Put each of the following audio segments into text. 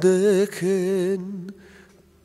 Dejen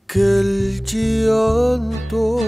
que el llanto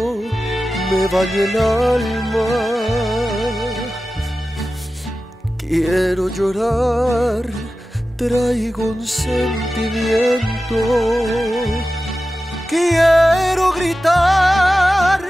me bañe el alma. Quiero llorar, traigo un sentimiento. Quiero gritar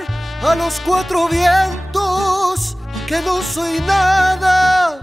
a los cuatro vientos que no soy nada,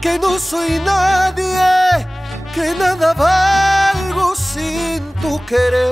que no soy nadie, que nada tu querer,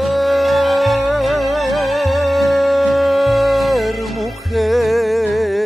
mujer.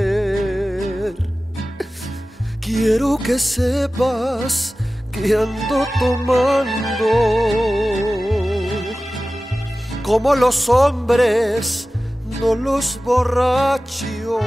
Quiero que sepas que ando tomando como los hombres no los borrachos.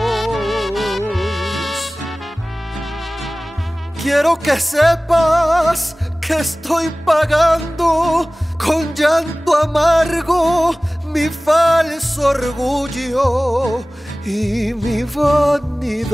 Quiero que sepas que estoy pagando con llanto amargo mi falso orgullo y mi vanidad.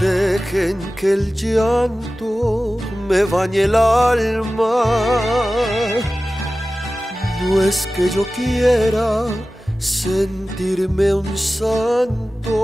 Dejen que el llanto me bañe el alma no es que yo quiera sentirme un santo.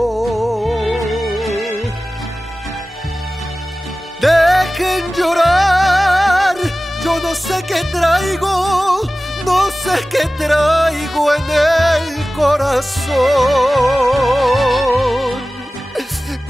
No sé qué traigo, no sé qué traigo en el corazón.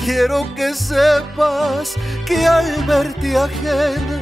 Quiero que sepas que al verte ajena,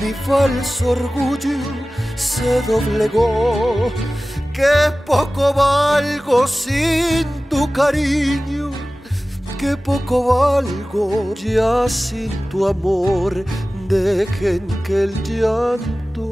mi falso orgullo se doblegó, que poco valgo sin tu cariño, que poco valgo ya sin tu amor, dejen que el llanto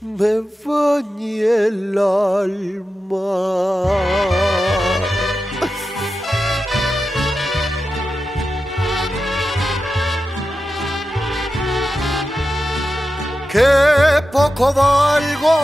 me bañe el alma. que poco valgo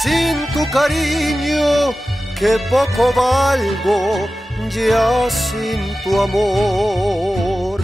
sin tu cariño, que poco valgo ya sin tu amor.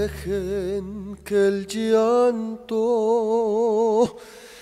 Dejen que el llanto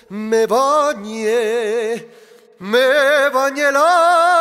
me bañe, me bañe alma.